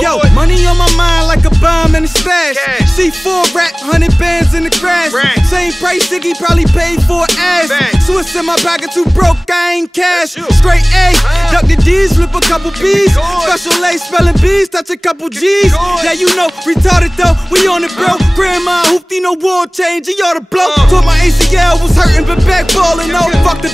Yo, money on my mind like a bomb in a stash. Cash. C4 rack, 100 bands in the grass. Rack. Same price Ziggy probably paid for ass. Swiss in my pocket too broke, I ain't cash. Straight A, Huh. duck the D's, flip a couple B's. Special A, spelling B's, touch a couple G's. Yeah, you know, retarded though, we on it, bro. Grandma hoopty, no wall change, he ought to blow. Uh. My ACL was hurting, but back balling. Oh, fuck the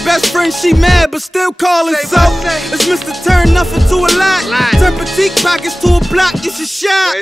best friend, she mad, but still calling. So, it's Mr. Turn nothing to a lot. Lot. Turn petite pockets to a block, you should shop.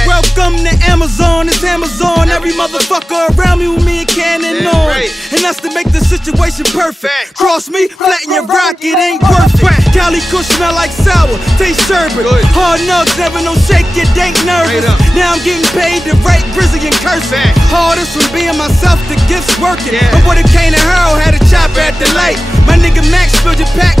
Welcome to Amazon, it's Amazon. Every motherfucker around me with me a cannon Yeah, on. right. And that's to make the situation perfect. Fact. Cross me, flatten your rock, it ain't worth it. Cali Kush smell like sour, taste sherbet. Good. Hard nugs, never no shake, you ain't nervous. Straight. Now I'm getting paid to write grizzly and curse. Fact. Hardest from being myself, the gifts working. Yeah. My boy the Kane and Harold had a chop at the light. My nigga Max spilled your pack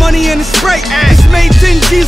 money in the sprite. Ay. It's made 10 G's on the 10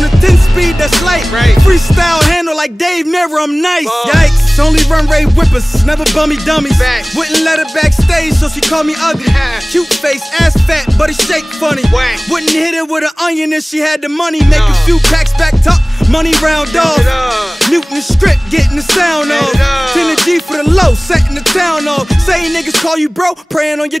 speed, that's light. Right. Freestyle handle like Dave Mirra, I'm nice. Ball. Yikes, only run Ray whippers, never bummy dummies. Facts. Wouldn't let her backstage, so she called me ugly. Cute face, ass fat, but it shake funny. Whack. Wouldn't hit her with an onion if she had the money. Make a few packs back top, money round off. it. Newton the strip, getting the sound off. it 10 the G for the low, setting the town off. Say niggas call you bro, praying on your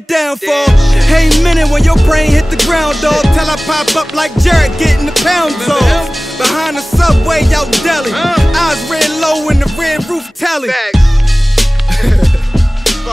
downfall. Hey minute when your brain hit the ground, dog. Till I pop up like Jared, getting the pounds off behind the subway out Delhi. Uh. Eyes red low in the red roof telly.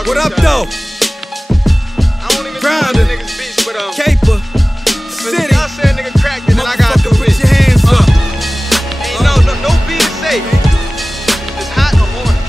what up, though? I don't even Grinder. Beach, but, um, Caper. City. Y'all said nigga cracked it, and I got to put it. your hands up. Uh. Ain't uh. no, no, no beat safe. It's hot in the morning.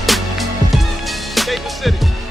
Caper City.